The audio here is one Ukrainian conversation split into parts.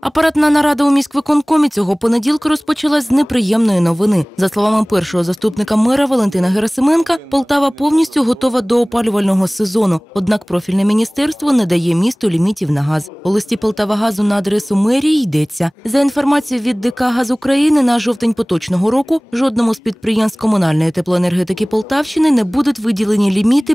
Апаратна нарада у міськвиконкомі цього понеділка розпочалась з неприємної новини. За словами першого заступника мера Валентина Герасименка, Полтава повністю готова до опалювального сезону. Однак профільне міністерство не дає місту лімітів на газ. У листі Полтавагазу на адресу мерії йдеться. За інформацією від ДК «Газ України» на жовтень поточного року жодному з підприємств комунальної теплоенергетики Полтавщини не будуть виділені ліміти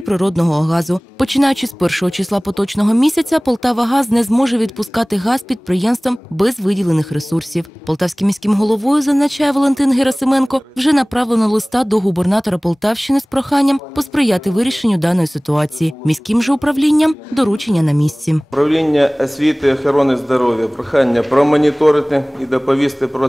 природного газу. Починаючи з першого числа поточного місяця, Полтавагаз не зможе відпускати газ підприємствам без виділених ресурсів. Полтавським міським головою зазначає Валентин Герасименко. Вже направлено листа до губернатора Полтавщини з проханням посприяти вирішенню даної ситуації. Міським же управлінням доручення на місці. Управління освіти охорони здоров'я прохання промоніторити і доповісти про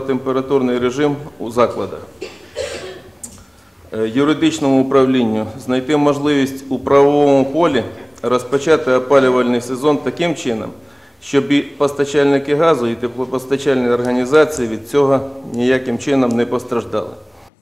температурний режим у закладах. Е, Юридичному управлінню знайти можливість у правовому полі розпочати опалювальний сезон таким чином, щоб і постачальники газу, і теплопостачальні організації від цього ніяким чином не постраждали.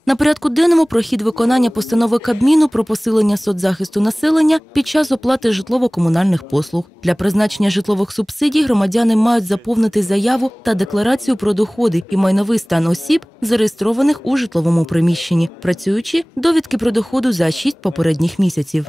На порядку денному прохід виконання постанови Кабміну про посилення соцзахисту населення під час оплати житлово-комунальних послуг. Для призначення житлових субсидій громадяни мають заповнити заяву та декларацію про доходи і майновий стан осіб, зареєстрованих у житловому приміщенні, працюючи довідки про доходу за 6 попередніх місяців.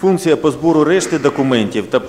Функція по збору решти документів та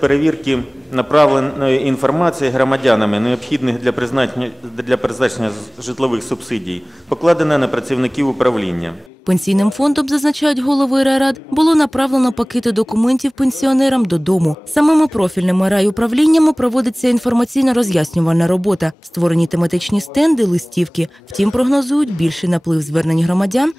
перевірки направленої інформації громадянами, необхідних для призначення, для призначення житлових субсидій, покладена на працівників управління. Пенсійним фондом, зазначають голови райрад, було направлено пакети документів пенсіонерам додому. Самими профільними райуправліннями проводиться інформаційно-роз'яснювальна робота, створені тематичні стенди, листівки. Втім, прогнозують більший наплив звернень громадян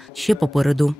ще попереду.